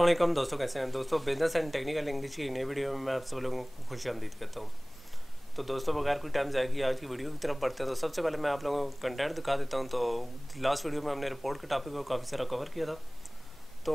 वालेकुम दोस्तों, कैसे हैं? दोस्तों बिज़नेस एंड टेक्निकल इंग्लिश की नई वीडियो में मैं आप सब लोगों को खुश आमदीद करता हूँ। तो दोस्तों, बगैर कोई टाइम जाएगी आज की वीडियो की तरफ़ बढ़ते हैं तो सबसे पहले मैं आप लोगों को कंटेंट दिखा देता हूँ। तो लास्ट वीडियो में हमने रिपोर्ट के टॉपिक को काफ़ी सारा कवर किया था। तो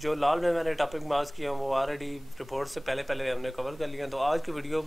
जो लाल में मैंने टॉपिक मार्क्स किया, वो ऑलरेडी रिपोर्ट से पहले पहले हमने कवर कर लिया। तो आज की वीडियो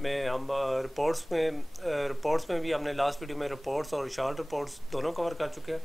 में हम रिपोर्ट्स में रिपोर्ट्स में भी हमने लास्ट वीडियो में रिपोर्ट्स और शॉर्ट रिपोर्ट्स दोनों कवर कर चुके हैं।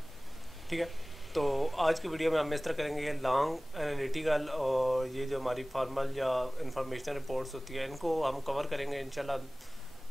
ठीक है? तो आज की वीडियो में हम इस तरह करेंगे लॉन्ग एनालिटिकल और ये जो हमारी फॉर्मल या इंफॉर्मेशनल रिपोर्ट्स होती है, इनको हम कवर करेंगे इंशाल्लाह।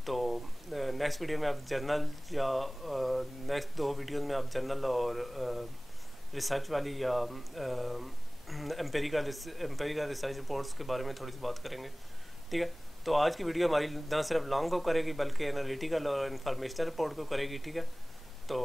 तो नेक्स्ट वीडियो में आप जर्नल या नेक्स्ट दो वीडियोस में आप जर्नल और रिसर्च वाली या एम्पेरिकल एम्पेरिकल रिसर्च रिपोर्ट्स के बारे में थोड़ी सी बात करेंगे। ठीक है? तो आज की वीडियो हमारी ना सिर्फ़ लॉन्ग को करेगी, बल्कि एनालिटिकल और इन्फॉर्मेशनल रिपोर्ट को करेगी, ठीक है? तो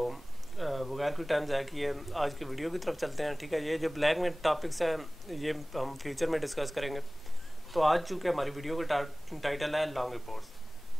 बगैर कोई टाइम ज़ाया किए आज की वीडियो की तरफ़ चलते हैं, ठीक है? ये जो ब्लैक में टॉपिक्स हैं, ये हम फ्यूचर में डिस्कस करेंगे। तो आज चूँकि हमारी वीडियो का टाइटल है लॉन्ग रिपोर्ट्स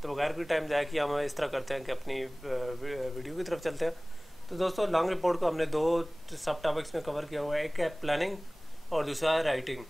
तो बगैर कोई टाइम ज़ाया किया हम इस तरह करते हैं कि अपनी वीडियो की तरफ़ चलते हैं। तो दोस्तों लॉन्ग रिपोर्ट को हमने दो सब टॉपिक्स में कवर किया हुआ है, एक है प्लानिंग और दूसरा है राइटिंग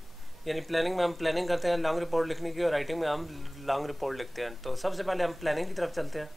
यानी प्लानिंग में हम प्लानिंग करते हैं लॉन्ग रिपोर्ट लिखने की और राइटिंग में हम लॉन्ग रिपोर्ट लिखते हैं। तो सबसे पहले हम प्लानिंग की तरफ़ चलते हैं,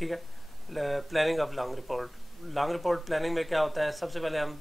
ठीक है? Planning of long report long report planning में क्या होता है? सबसे पहले हम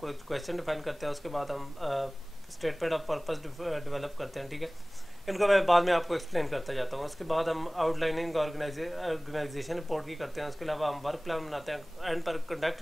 कोई क्वेश्चन डिफाइन करते हैं, उसके बाद हम स्टेटमेंट ऑफ़ पर्पस डेवलप करते हैं, ठीक है? इनको मैं बाद में आपको एक्सप्लेन करता जाता हूँ। उसके बाद हम आउटलाइनिंग ऑर्गेनाइजेशन रिपोर्ट की करते हैं। उसके अलावा हम वर्क प्लान बनाते हैं एंड पर कंडक्ट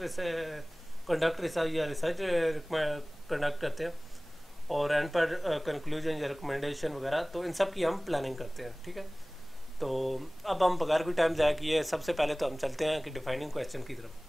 कंडक्ट रिसर्च या रिसर्च कंडक्ट करते हैं। और एंड पर कंक्लूजन या रिकमेंडेशन वगैरह तो इन सब की हम प्लानिंग करते हैं, ठीक है? तो अब हम बगैर कोई टाइम जाए किए सबसे पहले तो हम चलते हैं कि डिफाइनिंग क्वेश्चन की तरफ़।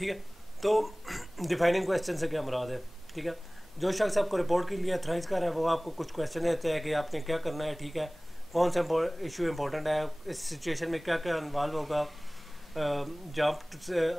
ठीक है? तो डिफाइनिंग क्वेश्चन से क्या मुराद है? ठीक है? जो शख्स आपको रिपोर्ट के लिए थ्राइज कर रहा है, वो आपको कुछ क्वेश्चन देते हैं कि आपने क्या करना है, ठीक है? कौन सा इशू इंपॉर्टेंट है? इस सिचुएशन में क्या क्या इन्वॉल्व होगा? जब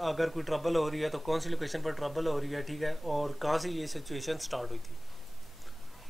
अगर कोई ट्रबल हो रही है तो कौन सी लोकेशन पर ट्रबल हो रही है, ठीक है? और कहाँ से ये सिचुएशन स्टार्ट हुई थी?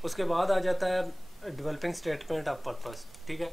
उसके बाद आ जाता है डेवलपिंग स्टेटमेंट ऑफ़ पर्पस ठीक है?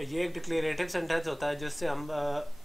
ये एक डिक्लेरेटिव सेंटेंस होता है, जिससे हम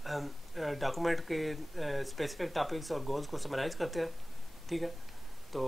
डॉक्यूमेंट के स्पेसिफिक टॉपिक्स और गोल्स को समराइज़ करते हैं, ठीक है? तो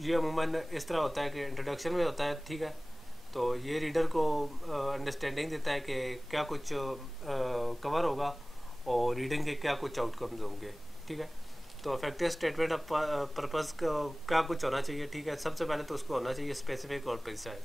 ये अमूमन इस तरह होता है कि इंट्रोडक्शन में होता है, ठीक है? तो ये रीडर को अंडरस्टैंडिंग देता है कि क्या कुछ कवर होगा और रीडिंग के क्या कुछ आउटकम्स होंगे, ठीक है? तो अफेक्टिव स्टेटमेंट ऑफ़ पर्पज़ क्या कुछ होना चाहिए, ठीक है? सबसे पहले तो उसको होना चाहिए स्पेसिफिक और प्रिसाइज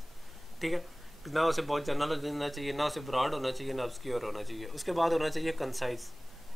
ठीक है? ना उसे बहुत जनरल होना चाहिए, ना उसे ब्रॉड होना चाहिए, ना उसकी और होना चाहिए। उसके बाद होना चाहिए कंसाइज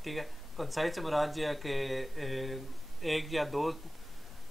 ठीक है? कंसाइज से मुराद ये है कि एक या दो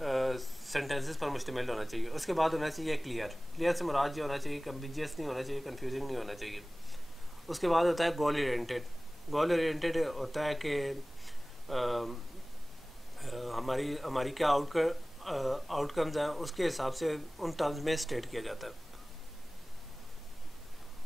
सेंटेंसेस पर मुश्तमिल होना चाहिए। उसके बाद होना चाहिए क्लियर क्लियर से मुराद ये होना चाहिए कम्बिजियस नहीं होना चाहिए कन्फ्यूजिंग नहीं होना चाहिए। उसके बाद होता है गोल ओरिएंटेड गोल ओरिएंटेड होता है कि हमारी हमारी क्या आउट आउटकम्स हैं, उसके हिसाब से उन टर्म्स में स्टेट किया जाता है।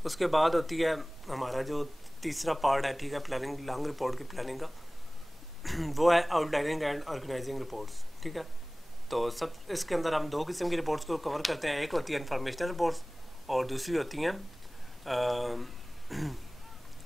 उसके बाद होती है हमारा जो तीसरा पार्ट है, ठीक है प्लानिंग लॉन्ग रिपोर्ट की प्लानिंग का। वो है आउटलाइनिंग एंड ऑर्गेनाइजिंग रिपोर्ट्स ठीक है? तो सब इसके अंदर हम दो किस्म की रिपोर्ट्स को कवर करते हैं। एक होती है इन्फॉर्मेशनल रिपोर्ट्स और दूसरी होती हैं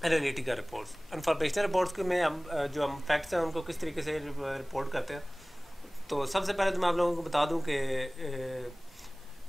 एनालिटिकल रिपोर्ट्स इंफॉर्मेशनल रिपोर्ट्स के में हम जो हम फैक्ट्स हैं, उनको किस तरीके से रिपोर्ट करते हैं। तो सबसे पहले तो मैं आप लोगों को बता दूँ कि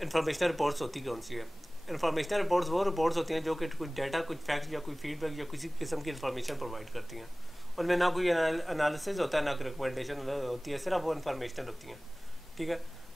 इंफॉर्मेशनल रिपोर्ट्स होती कौन सी है? इन्फॉर्मेशनल रिपोर्ट्स वो रिपोर्ट्स होती हैं जो कि कुछ डाटा कुछ फैक्ट्स या कोई फीडबैक या किसी किस्म की इन्फॉर्मेशन प्रोवाइड करती हैं। उनमें ना कोई एनालिसिस होता है ना कोई रिकमेंडेशन होती है सिर्फ़ वो इन्फॉर्मेशनल होती हैं। ठीक है?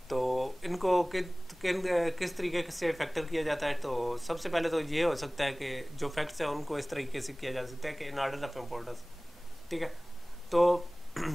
तो इनको कि, किन किस तरीके से फैक्टर किया जाता है? तो सबसे पहले तो ये हो सकता है कि जो फैक्ट्स हैं उनको इस तरीके से किया जा सकता है कि इन ऑर्डर ऑफ़ इम्पोर्टेंस ठीक है? तो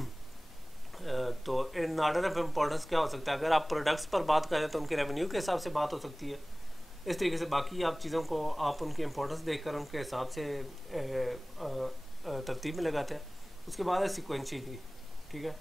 तो इन ऑर्डर ऑफ़ इम्पोर्टेंस क्या हो सकता है? अगर आप प्रोडक्ट्स पर बात करें तो उनके रेवेन्यू के हिसाब से बात हो सकती है। इस तरीके से बाकी आप चीज़ों को, आप उनकी इम्पोर्टेंस देखकर उनके हिसाब से तरतीब में लगाते हैं। उसके बाद है सिक्वेंशली ठीक है?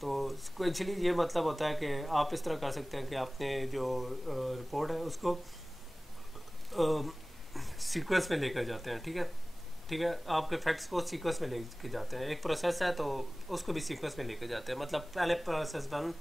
तो सिक्वेंशली ये मतलब होता है कि आप इस तरह कर सकते हैं कि आपने जो रिपोर्ट है उसको सीक्वेंस में लेकर जाते हैं, ठीक है? ठीक है? आपके फैक्ट्स को सीक्वेंस में लेके जाते हैं। एक प्रोसेस है तो उसको भी सीक्वेंस में लेकर जाते हैं। मतलब पहले प्रोसेस वन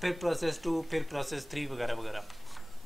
फिर प्रोसेस टू फिर प्रोसेस थ्री वगैरह वगैरह।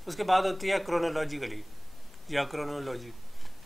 उसके बाद होती है क्रोनोलॉजिकली या क्रोनोलॉजी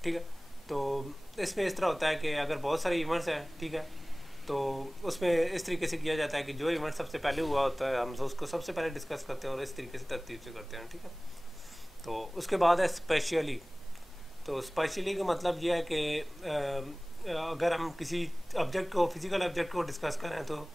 ठीक है? तो इसमें इस तरह होता है कि अगर बहुत सारे इवेंट्स हैं, ठीक है? तो उसमें इस तरीके से किया जाता है कि जो इवेंट सबसे पहले हुआ होता है, हम उसको सबसे पहले डिस्कस करते हैं और इस तरीके से तरतीब से करते हैं, ठीक है? तो उसके बाद है स्पेशली तो स्पेशली का मतलब यह है कि अगर हम किसी ऑब्जेक्ट को फ़िज़िकल ऑब्जेक्ट को डिस्कस करें तो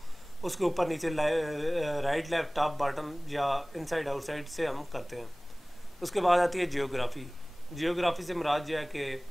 उसके ऊपर नीचे राइट लेफ़्ट टॉप बॉटम या इनसाइड आउटसाइड से हम करते हैं। उसके बाद आती है जियोग्राफी जियोग्राफी से मराज यह है कि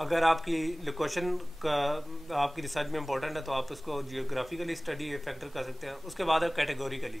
अगर आपकी लोकेशन का, आपकी रिसर्च में इंपॉर्टेंट है तो आप उसको जियोग्राफिकली स्टडी फैक्टर कर सकते हैं. उसके बाद है कैटेगोरिकली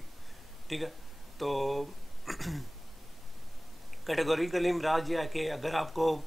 ठीक है? तो कैटेगोरिकली मराज यह है कि अगर आपको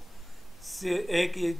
एक ही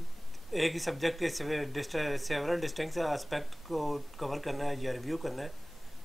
एक ही सब्जेक्ट के सेवरल डिस्टिंग एस्पेक्ट को कवर करना है या रिव्यू करना है,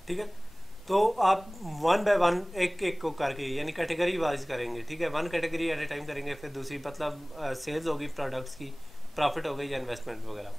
ठीक है? तो आप वन बाय वन एक एक को करके, यानी कैटेगरी वाइज करेंगे, ठीक है? One category at a time करेंगे, फिर दूसरी मतलब सेल्स होगी प्रोडक्ट्स की प्रॉफिट हो गई या इन्वेस्टमेंट वगैरह।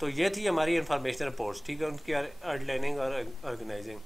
तो ये थी हमारी इंफॉर्मेशन रिपोर्ट्स ठीक है? उनकी आउटलाइनिंग और ऑर्गेनाइजिंग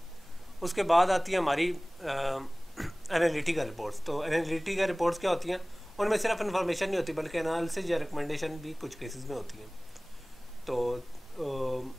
उसके बाद आती है हमारी एनालिटिकल रिपोर्ट्स तो एनालिटिकल रिपोर्ट्स क्या होती हैं? उनमें सिर्फ़ इन्फॉर्मेशन नहीं होती, बल्कि एनालिसिस या रिकमेंडेशन भी कुछ केसेस में होती हैं। तो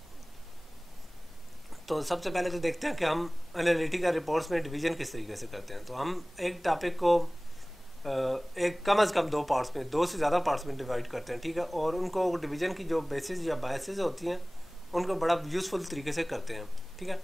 तो सबसे पहले तो देखते हैं कि हम एनालिटिकल रिपोर्ट्स में डिवीज़न किस तरीके से करते हैं। तो हम एक टॉपिक को एक कम अज़ कम दो पार्ट्स में, दो से ज़्यादा पार्ट्स में डिवाइड करते हैं, ठीक है? और उनको डिवीज़न की जो बेसिस या बायसेस होती हैं, उनको बड़ा यूज़फुल तरीके से करते हैं, ठीक है?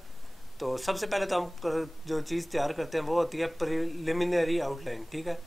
तो सबसे पहले तो हम जो चीज़ तैयार करते हैं वो होती है प्रिलिमिनरी आउटलाइन ठीक है?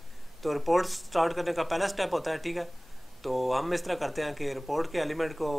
तो रिपोर्ट स्टार्ट करने का पहला स्टेप होता है, ठीक है? तो हम इस तरह करते हैं कि रिपोर्ट के एलिमेंट को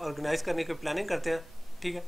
ऑर्गेनाइज करने की प्लानिंग करते हैं, ठीक है?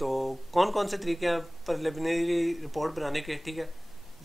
तो कौन कौन से तरीके हैं प्रिलिमिनरी रिपोर्ट बनाने के ठीक है?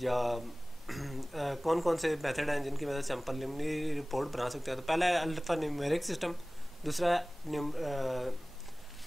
या आ, कौन कौन से मेथड हैं जिनकी वजह से हम प्रिलिमिनरी रिपोर्ट बना सकते हैं? तो पहला है अल्फ़ा न्यूमेरिक सिस्टम दूसरा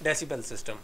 decimal system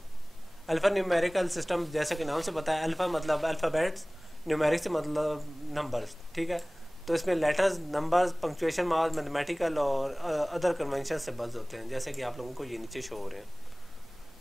alpha numerical system जैसा कि नाम से पता है अल्फ़ा मतलब अल्फ़ाबेट्स न्यूमेरिक से मतलब नंबर्स ठीक है? तो इसमें letters numbers punctuation marks mathematical और अदर कन्वेंशन से बज होते हैं जैसे कि आप लोगों को ये नीचे शो हो रहे हैं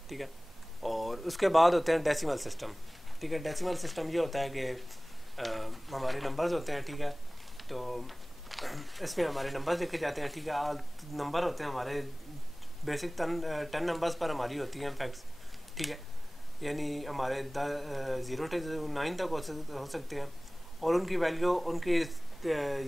ठीक है? और उसके बाद होते हैं डेसिमल सिस्टम ठीक है डेसिमल सिस्टम ये होता है कि हमारे नंबर्स होते हैं, ठीक है? तो इसमें हमारे नंबर्स लिखे जाते हैं, ठीक है? नंबर होते हैं हमारे बेसिक टन टेन नंबर्स पर हमारी होती हैं फैक्ट्स ठीक है? यानी हमारे ज़ीरो टू नाइन तक हो सकते हैं। और उनकी वैल्यू उनकी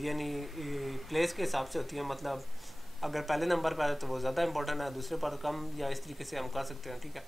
यानी प्लेस के हिसाब से होती है। मतलब अगर पहले नंबर पर है तो वो ज़्यादा इंपॉर्टेंट है, दूसरे पर कम या इस तरीके से हम कर सकते हैं, ठीक है?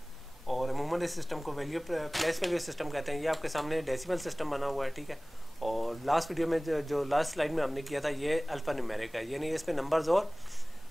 और अमूमन इस सिस्टम को वैल्यू प्लेस वैल्यू सिस्टम कहते हैं। ये आपके सामने डेसिमल सिस्टम बना हुआ है ठीक है? और लास्ट वीडियो में जो, जो लास्ट स्लाइड में हमने किया था ये अल्फ़ा न्यूमेरिक है। यानी इसमें नंबर्स और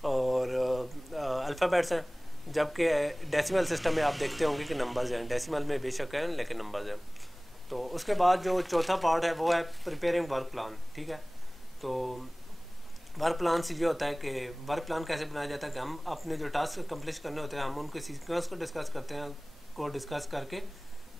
और अल्फ़ाबेट्स हैं। जबकि डेसिमल सिस्टम में आप देखते होंगे कि नंबर्स हैं। डेसिमल में बेशक हैं लेकिन नंबर्स हैं। तो उसके बाद जो चौथा पार्ट है वो है प्रिपेयरिंग वर्क प्लान ठीक है? तो वर्क प्लान से ये होता है कि वर्क प्लान कैसे बनाया जाता है कि हम अपने जो टास्क कंप्लीट करने होते हैं, हम उनके सीक्वेंस को डिस्कस करते हैं, को डिस्कस करके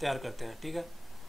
तैयार करते हैं, ठीक है?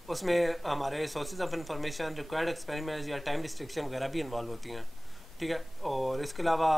उसमें हमारे sources of information required experiment या टाइम रिस्ट्रिक्शन वगैरह भी इन्वॉल्व होती हैं, ठीक है? और इसके अलावा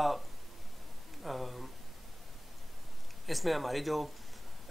इसमें हमारी जो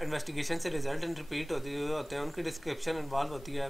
इन्वेस्टिगेशन से रिज़ल्ट एंड रिपीट होती होते हैं, उनकी डिस्क्रिप्शन इन्वॉल्व होती है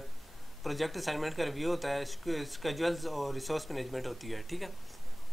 प्रोजेक्ट असाइनमेंट का रिव्यू होता है स्केजुअल्स और रिसोर्स मैनेजमेंट होती है, ठीक है?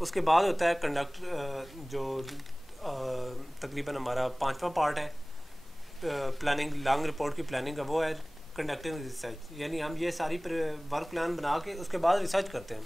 उसके बाद होता है कंडक्ट जो तकरीबन हमारा पांचवा पार्ट है। प्लानिंग लॉन्ग रिपोर्ट की प्लानिंग का वो है कंडक्टिंग रिसर्च यानी हम ये सारी वर्क प्लान बना के उसके बाद रिसर्च करते हैं।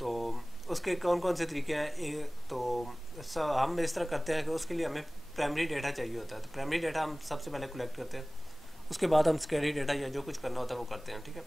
तो उसके कौन कौन से तरीके हैं? तो हम इस तरह करते हैं कि उसके लिए हमें प्राइमरी डेटा चाहिए होता है। तो प्राइमरी डेटा हम सबसे पहले कलेक्ट करते हैं। उसके बाद हम स्केरी डेटा या जो कुछ करना होता है वो करते हैं, ठीक है?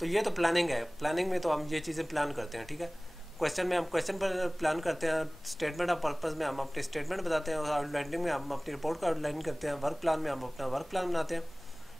तो ये तो प्लानिंग है। प्लानिंग में तो हम ये चीज़ें प्लान करते हैं, ठीक है? क्वेश्चन में हम क्वेश्चन पर प्लान करते हैं स्टेटमेंट ऑफ़ पर्पज़ में हम अपने स्टेटमेंट बताते हैं, और आउटलाइनिंग में हम अपनी रिपोर्ट का आउटलाइन करते हैं वर्क प्लान में हम अपना वर्क प्लान बनाते हैं,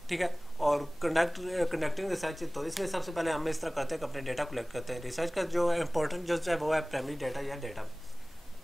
ठीक है? और कंडक्ट कंडक्टिंग रिसर्च तो इसमें सबसे पहले हम इस तरह करते हैं कि अपने डेटा कलेक्ट करते हैं। रिसर्च का जो इंपॉर्टेंट जो है वो है प्राइमरी डेटा या डेटा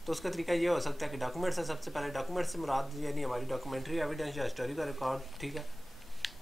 तो उसका तरीका ये हो सकता है कि डॉक्यूमेंट्स है सबसे पहले। डॉक्यूमेंट्स से मुराद, यानी हमारी डॉक्यूमेंट्री एविडेंस या हिस्टोरी का रिकॉर्ड ठीक है?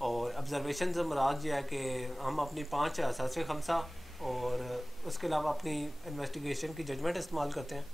और ऑब्जर्वेशन से मुराद ये है कि हम अपनी पाँच असास खमसा और उसके अलावा अपनी इन्वेस्टिगेशन की जजमेंट इस्तेमाल करते हैं,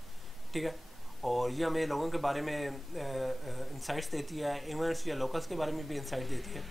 ठीक है? और ये हमें लोगों के बारे में इंसाइट्स देती है इवेंट्स या लोकल्स के बारे में भी इंसाइट देती है,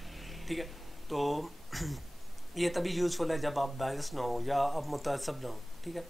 ठीक है? तो ये तभी यूज़फुल है जब आप बायस ना हो या आप मुतसब ना हो, ठीक है?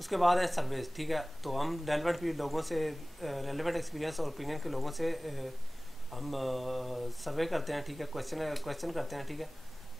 उसके बाद है सर्वेज ठीक है? तो हम रेलिवेंट भी लोगों से रेलिवेंट एक्सपीरियंस और ओपिनियन के लोगों से हम सर्वे करते हैं, ठीक है? क्वेश्चन क्वेश्चन करते हैं, ठीक है?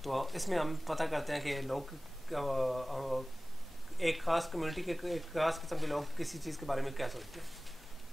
तो इसमें हम पता करते हैं कि लोग एक ख़ास कम्युनिटी के, एक ख़ास किस्म के लोग किसी चीज़ के बारे में क्या सोचते हैं?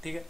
ठीक है?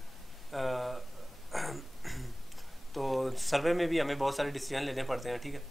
तो सर्वे में भी हमें बहुत सारे डिसीज़न लेने पड़ते हैं, ठीक है?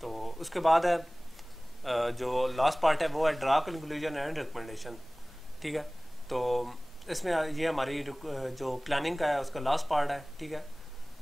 तो उसके बाद है जो लास्ट पार्ट है, वो है ड्रा कंक्लूजन एंड रिकमेंडेशन ठीक है? तो इसमें ये हमारी जो प्लानिंग का है, उसका लास्ट पार्ट है, ठीक है?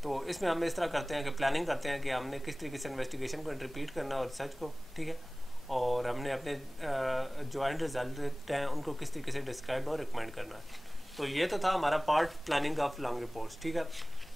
तो इसमें हम इस तरह करते हैं कि प्लानिंग करते हैं कि हमने किस तरीके से इन्वेस्टिगेशन को रिपीट करना और रिसर्च को, ठीक है? और हमने अपने जो एंड रिज़ल्ट हैं, उनको किस तरीके से डिस्क्राइब और रिकमेंड करना है। तो ये तो था हमारा part planning of long reports ठीक है?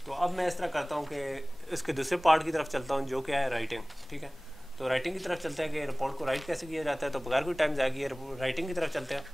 तो अब मैं इस तरह करता हूँ कि इसके दूसरे पार्ट की तरफ़ चलता हूँ, जो क्या है राइटिंग ठीक है? तो राइटिंग की तरफ़ चलते हैं कि रिपोर्ट को राइट कैसे किया जाता है तो बगैर कोई टाइम जाएगी राइटिंग की तरफ़ चलते हैं।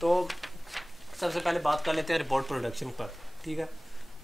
तो सबसे पहले बात कर लेते हैं रिपोर्ट प्रोडक्शन पर, ठीक है?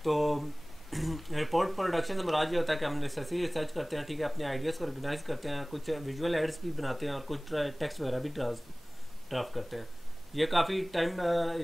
तो रिपोर्ट प्रोडक्शन से ये होता है कि हम रिसर्ची रिसर्च करते हैं, ठीक है, अपने आइडियाज़ को ऑर्गेनाइज करते हैं, कुछ विजुअल एड्स भी बनाते हैं और कुछ टेक्स्ट वगैरह भी ड्राफ्ट करते हैं। ये काफ़ी टाइम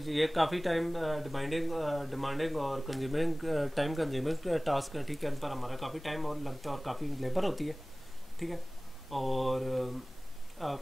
ये काफ़ी टाइम डिमांडिंग डिमांडिंग और कंज्यूमिंग टाइम कंज्यूमिंग टास्क है, ठीक है इन पर हमारा काफ़ी टाइम और लगता है और काफ़ी लेबर होती है, ठीक है। और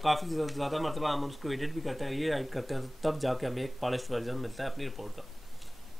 काफ़ी ज़्यादा मरतबा हम उसको एडिट भी करते हैं, ये एडिट करते हैं, तब जाके हमें एक पॉलिश वर्जन मिलता है अपनी रिपोर्ट का।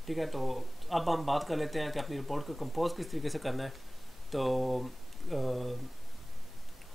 ठीक है तो अब हम बात कर लेते हैं कि अपनी रिपोर्ट को कंपोज किस तरीके से करना है। तो आ,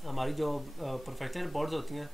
हमारी जो प्रोफेशनल रिपोर्ट्स होती हैं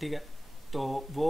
ठीक है तो वो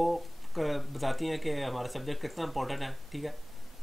बताती हैं कि हमारा सब्जेक्ट कितना इंपॉर्टेंट है ठीक है।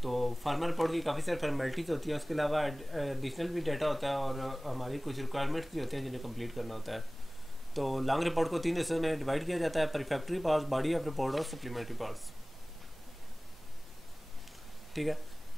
तो फार्मर रिपोर्ट की काफ़ी सारी फॉर्मेलिटीज़ होती हैं उसके अलावा एडिशनल भी डाटा होता है और हमारी कुछ रिक्वायरमेंट्स भी होते हैं जिन्हें कंप्लीट करना होता है। तो लॉन्ग रिपोर्ट को तीन हिस्सों में डिवाइड किया जाता है prefatory parts body of report और सप्लीमेंट्री पार्ट्स ठीक है?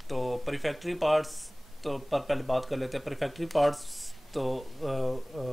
तो परफेक्ट्री पार्ट्स तो पर पहले बात कर लेते हैं। परफेक्ट्री पार्ट्स तो आ, आ,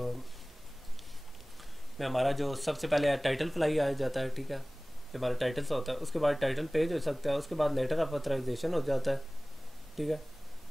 में हमारा जो सबसे पहले टाइटल फ्लाई आ जाता है ठीक है? हमारा टाइटल होता है। उसके बाद टाइटल पेज हो सकता है। उसके बाद लेटर ऑफ़ ऑथराइजेशन हो जाता है ठीक है?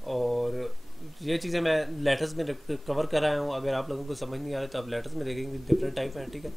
और ये चीज़ें मैं लेटर्स में कवर कर रहा हूँ। अगर आप लोगों को समझ नहीं आ रहा तो आप लेटर्स में देखेंगे। डिफरेंट टाइप हैं ठीक है?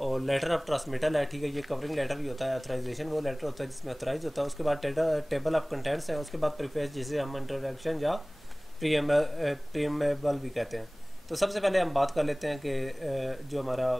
और लेटर ऑफ़ ट्रांसमिटल है ठीक है, ये कवरिंग लेटर भी होता है अथराइजेशन वो लेटर होता है जिसमें अथराइज होता है। उसके बाद टेबल ऑफ़ कंटेंट्स है, उसके बाद प्रीफेस जिसे हम इंट्रोडक्शन या प्रीएमेबल भी कहते हैं। तो सबसे पहले हम बात कर लेते हैं कि जो हमारा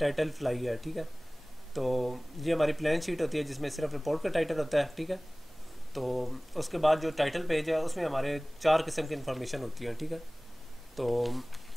टाइटल फ्लाई है, ठीक है? तो ये हमारी प्लान शीट होती है, जिसमें सिर्फ़ रिपोर्ट का टाइटल होता है, ठीक है? तो उसके बाद जो टाइटल पेज है, उसमें हमारे चार किस्म की इन्फॉर्मेशन होती है, ठीक है? तो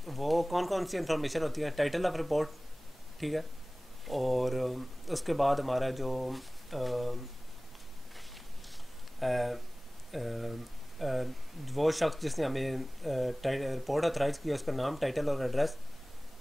वो कौन कौन सी इन्फॉर्मेशन होती है? टाइटल ऑफ़ रिपोर्ट ठीक है? और उसके बाद हमारा जो वो शख्स जिसने हमें रिपोर्ट अथराइज़ किया उसका नाम, टाइटल और एड्रेस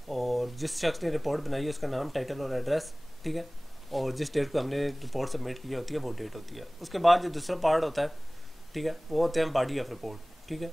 और जिस शख्स ने रिपोर्ट बनाई है, उसका नाम, टाइटल और एड्रेस, ठीक है? और जिस डेट को हमने रिपोर्ट सबमिट की होती है, वो डेट होती है। उसके बाद जो दूसरा पार्ट होता है, ठीक है? वो होते हैं बॉडी ऑफ़ रिपोर्ट ठीक है?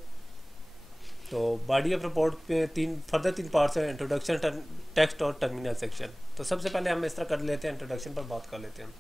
तो बॉडी ऑफ़ रिपोर्ट पे तीन फर्दर तीन पार्ट्स हैं इंट्रोडक्शन टेक्स्ट और टर्मिनल सेक्शन तो सबसे पहले हम इस तरह कर लेते हैं इंट्रोडक्शन पर बात कर लेते हैं।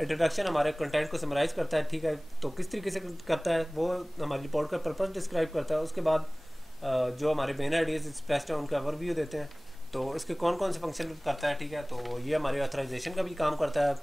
इंट्रोडक्शन हमारे कंटेंट को समराइज करता है, ठीक है? तो किस तरीके से करता है, वो हमारी रिपोर्ट का पर्पज़ डिस्क्राइब करता है। उसके बाद जो हमारे मेन आइडियाज़ एक्सप्रेस्ड हैं, उनका ओवरव्यू देते हैं। तो इसके कौन कौन से फ़ंक्शन करता है, ठीक है? तो ये हमारे ऑथराइजेशन का भी काम करता है।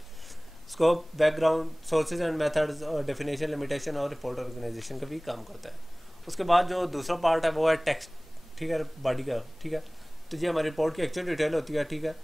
Scope background sources and methods और डेफिनेशन लिमिटेशन और रिपोर्ट ऑर्गेनाइजेशन का भी काम करता है। उसके बाद जो दूसरा पार्ट है, वो है टेक्स्ट ठीक है बॉडी का, ठीक है? तो ये हमारी रिपोर्ट की एक्चुअल डिटेल होती है, ठीक है?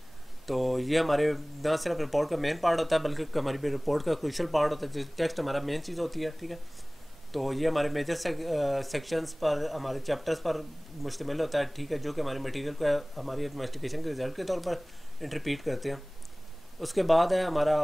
तो ये हमारे, ना सिर्फ़ रिपोर्ट का मेन पार्ट होता है, बल्कि हमारी भी रिपोर्ट का क्रूशल पार्ट होता है टेक्स्ट हमारा मेन चीज़ होती है, ठीक है? तो ये हमारे मेजर सेक्शंस पर, हमारे चैप्टर्स पर मुश्तमिल होता है, ठीक है? जो कि हमारे मटेरियल को, हमारी इन्वेस्टिगेशन के रिज़ल्ट के तौर पर इंटरप्रीट करते हैं। उसके बाद है हमारा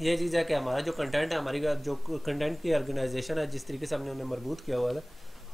ये चीज़ है कि हमारा जो कंटेंट है, हमारी जो कंटेंट की ऑर्गेनाइजेशन है, जिस तरीके से हमने उन्हें मरबूत किया हुआ है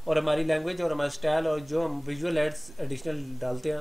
और हमारी लैंग्वेज और हमारा स्टाइल और जो हम विजुअल एड्स एडिशनल डालते हैं,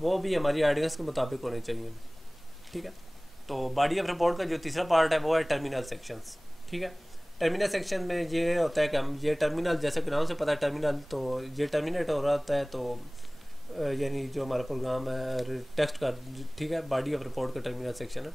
वो भी हमारी आइडियंस के मुताबिक होने चाहिए। ठीक है? तो बॉडी ऑफ़ रिपोर्ट का जो तीसरा पार्ट है, वो है टर्मिनल सेक्शंस ठीक है? टर्मिनल सेक्शन में ये होता है कि हम ये टर्मिनल जैसे कि नाम से पता है टर्मिनल तो ये टर्मिनेट हो रहा होता है तो यानी जो हमारा प्रोग्राम है टेक्स्ट का ठीक है? बॉडी ऑफ़ रिपोर्ट का टर्मिनल सेक्शन है।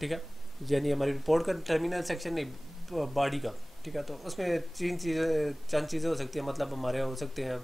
ठीक है? यानी हमारी रिपोर्ट का टर्मिनल सेक्शन नहीं बॉडी का, ठीक है? तो उसमें तीन चीज़ें चंद चीज़ें हो सकती हैं। मतलब हमारे हो सकते हैं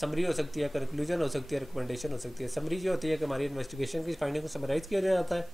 समरी हो सकती है कंक्लूजन हो सकती है रिकमेंडेशन हो सकती है। समरी जो होती है कि हमारी इन्वेस्टिगेशन की फाइंडिंग को समराइज़ किया जाता है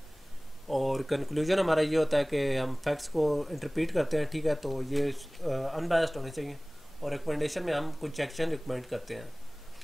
और कंक्लूजन हमारा ये होता है कि हम फैक्ट्स को इंटरप्रीट करते हैं, ठीक है? तो ये अनबायस्ड होने चाहिए और रिकमेंडेशन में हम कुछ एक्शन रिकमेंड करते हैं।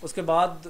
उसके बाद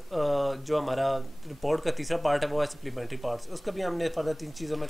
जो हमारा रिपोर्ट का तीसरा पार्ट है, वो है सप्लीमेंट्री पार्ट्स उसका भी हमने फर्दर तीन चीज़ों में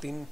तीन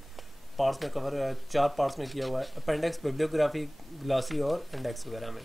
पार्ट्स में कवर चार पार्ट्स में किया हुआ है। अपेंडिक्स बिब्लियोग्राफी ग्लासी और इंडेक्स वगैरह में।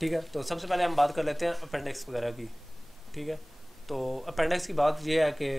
ठीक है? तो सबसे पहले हम बात कर लेते हैं अपेंडिक्स वगैरह की। ठीक है? तो अपेंडिक्स की बात ये है कि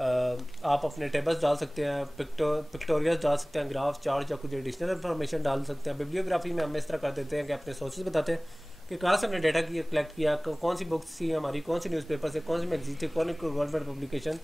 आप अपने टेबल्स डाल सकते हैं पिक्टो पिक्टोरियल्स डाल सकते हैं ग्राफ चार्ट या कुछ एडिशनल इन्फॉर्मेशन डाल सकते हैं। बिब्लियोग्राफी में हम इस तरह कर देते हैं कि अपने सोर्सेज बताते हैं कि कहाँ से हमने डाटा किया कलेक्ट किया, कौन सी बुक्स थी हमारी, कौन सी न्यूज़पेपर से, कौन सी मैगजीन थी, कौन गवर्नमेंट पब्लिकेशन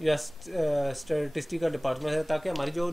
या स्टेटिस्टिकल डिपार्टमेंट है, ताकि हमारी जो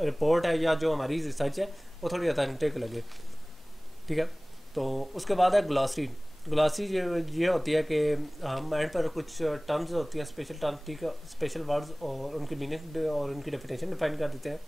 रिपोर्ट है या जो हमारी रिसर्च है, वो थोड़ी अथेंटिक लगे। ठीक है? तो उसके बाद है ग्लासरी ग्लासी ये ये होती है कि हम एंड पर कुछ टर्म्स होती हैं स्पेशल टर्म्स ठीक है? स्पेशल वर्ड्स और उनकी मीनिंग और उनकी डेफिनेशन डिफाइन कर देते हैं।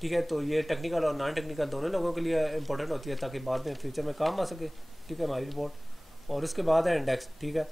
ठीक है? तो ये टेक्निकल और नॉन टेक्निकल दोनों लोगों के लिए इंपॉर्टेंट होती है, ताकि बाद में फ्यूचर में काम आ सके। ठीक है, हमारी रिपोर्ट और उसके बाद है इंडेक्स ठीक है?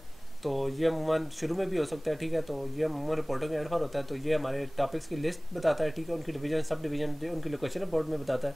तो ये अमूमन शुरू में भी हो सकता है ठीक है? तो ये अमूमन रिपोर्टिंग एंड पर होता है तो ये हमारे टॉपिक्स की लिस्ट बताता है ठीक है? उनकी डिवीज़न सब डिवीज़न उनकी लोकेशन रिपोर्ट में बताता है।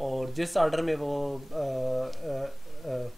और जिस आर्डर में वो आ, आ, आ,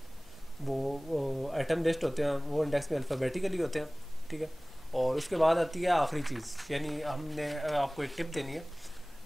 वो आइटम लिस्ट होते हैं वो इंडेक्स में अल्फ़ाबेटिकली होते हैं ठीक है? और उसके बाद आती है आखिरी चीज़ यानी हमने आपको एक टिप देनी है।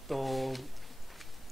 तो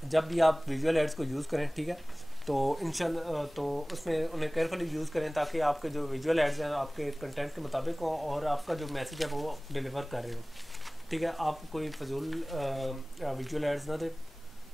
जब भी आप विजुअल एड्स को यूज़ करें ठीक है? तो इंशाल तो उसमें उन्हें केयरफुली यूज़ करें ताकि आपके जो विजुअल एड्स हैं आपके कंटेंट के मुताबिक हों और आपका जो मैसेज है वो डिलीवर कर रहे हो। ठीक है? आप कोई फजूल विजुअल एड्स ना दें।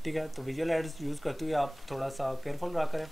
ठीक है? तो विजुअल एड्स यूज़ करते हुए आप थोड़ा सा केयरफुल रहा करें।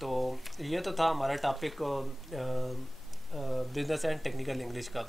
तो ये तो था हमारा topic business and technical English का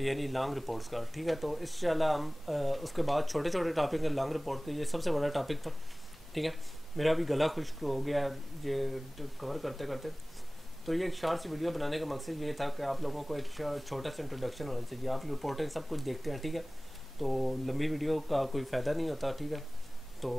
यानी लॉन्ग रिपोर्ट्स का। ठीक है? तो इस हम आ, उसके बाद छोटे छोटे टॉपिक लॉन्ग रिपोर्ट के ये सबसे बड़ा टॉपिक था। ठीक है? मेरा भी गला खुश्क हो गया ये कवर करते करते। तो ये एक सी वीडियो बनाने का मकसद ये था कि आप लोगों को एक छोटा सा इंट्रोडक्शन होना चाहिए। आप रिपोर्टिंग सब कुछ देखते हैं, ठीक है? तो लंबी वीडियो का कोई फ़ायदा नहीं होता, ठीक है? तो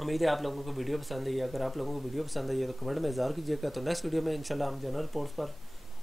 उम्मीद है आप लोगों को वीडियो पसंद आई अगर आप लोगों को वीडियो पसंद आई है तो कमेंट में इजार कीजिएगा। तो नेक्स्ट वीडियो में इंशाल्लाह हम जनरल रिपोर्ट्स पर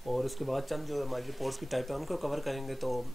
और उसके बाद चंद जो हमारी रिपोर्ट्स की टाइप है, उनको कवर करेंगे। तो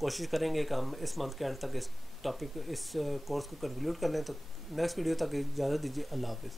कोशिश करेंगे कि हम इस मंथ के एंड तक इस टॉपिक इस कोर्स को कंक्लूड कर लें। तो नेक्स्ट वीडियो तक इजाज़त दीजिए अल्लाह हाफिज़।